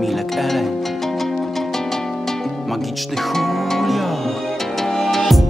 Milek Eleń Magiczny Julio.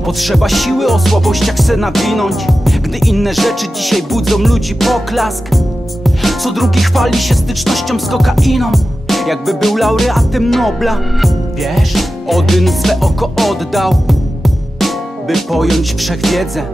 Potrzeba siły o słabościach se nawinąć Gdy inne rzeczy dzisiaj budzą ludzi poklask. Co drugi chwali się stycznością z kokainą. Jakby był laureatem Nobla. Wiesz, Odyn swe oko oddał By pojąć wszechwiedzę.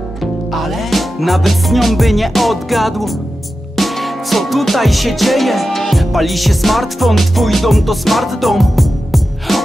Ale nawet z nią by nie odgadł. Co tutaj się dzieje? Pali się smartfon, twój dom to smart dom.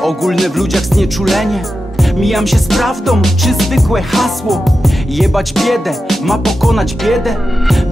Ogólne w ludziach znieczulenie. Mijam się z prawdą, czy zwykłe hasło. Jebać biedę, ma pokonać biedę.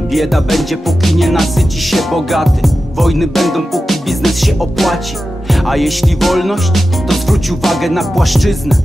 Bieda będzie póki nie nasyci się bogaty. Wojny będą póki biznes się opłaci. A jeśli wolność, to zwróć uwagę na płaszczyznę.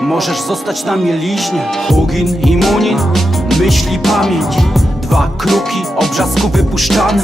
Możesz zostać na mieliźnie. Hugin i Munin, myśli pamięć Dwa kruki, obrzasku wypuszczane.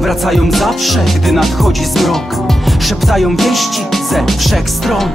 Wracają zawsze, gdy nadchodzi zmrok. Szeptają wieści ze wszech stron.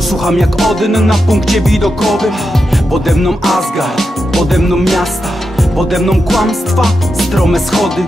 Słucham jak Odyn na punkcie widokowym Pode mną Asgard, pode mną miasta. Pode mną kłamstwa, strome schody.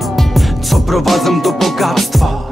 Co prowadzą do bogactwa.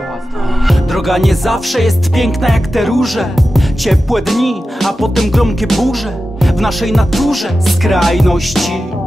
Droga nie zawsze jest piękna jak te róże. Ciepłe dni, a potem gromkie burze. W naszej naturze skrajności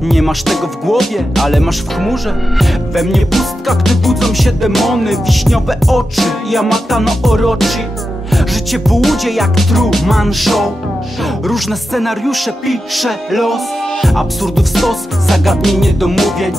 nie masz tego w głowie, ale masz w chmurze. We mnie pustka, gdy budzą się demony. Wiśniowe oczy, Yamatano Orochi. Życie w łudzie jak Truman Show. Różne scenariusze pisze los. Absurdów stos, zagadnień niedomówień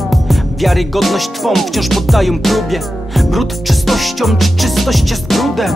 Wiarygodność twą wciąż poddają próbie. Brud czystością, czy czystość jest brudem?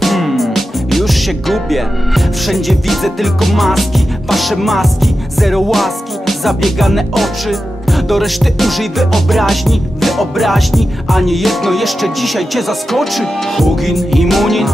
Hmm, już się gubię. Wszędzie widzę tylko maski Wasze maski, zero łaski Zabiegane oczy. Do reszty użyj wyobraźni Wyobraźni, a nie jedno jeszcze dzisiaj cię zaskoczy. Hugin i Munin,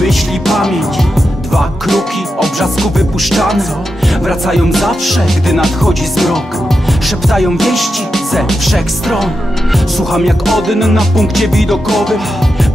myśli pamięć. Dwa kruki, obrzasku wypuszczane. Wracają zawsze, gdy nadchodzi zmrok. Szeptają wieści ze wszech stron. Słucham jak Odyn na punkcie widokowym.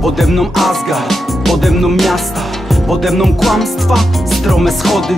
Pode mną Asgard, pode mną miasta Pode mną kłamstwa, strome schody.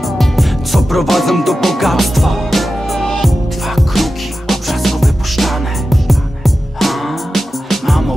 Co prowadzą do bogactwa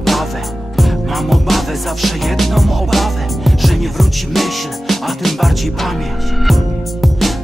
obawę, mam obawę Zawsze jedną obawę Że nie wróci myśl, a tym bardziej pamięć.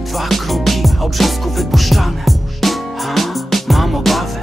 Dwa kruki, obrzasku wypuszczane. A, Mam obawę,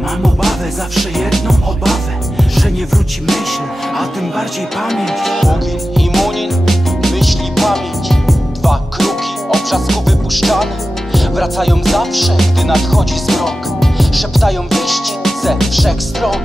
mam obawę Zawsze jedną obawę Że nie wróci myśl, a tym bardziej pamięć. Ogień i Munin, myśli pamięć. Dwa kruki, obrzasku wypuszczane. Wracają zawsze, gdy nadchodzi zmrok. Szeptają wieści ze wszech stron.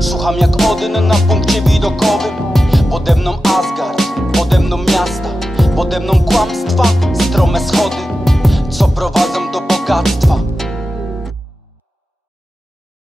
Słucham jak Odyn na punkcie widokowym. Pode mną Asgard, pode mną miasta Pode mną kłamstwa, schody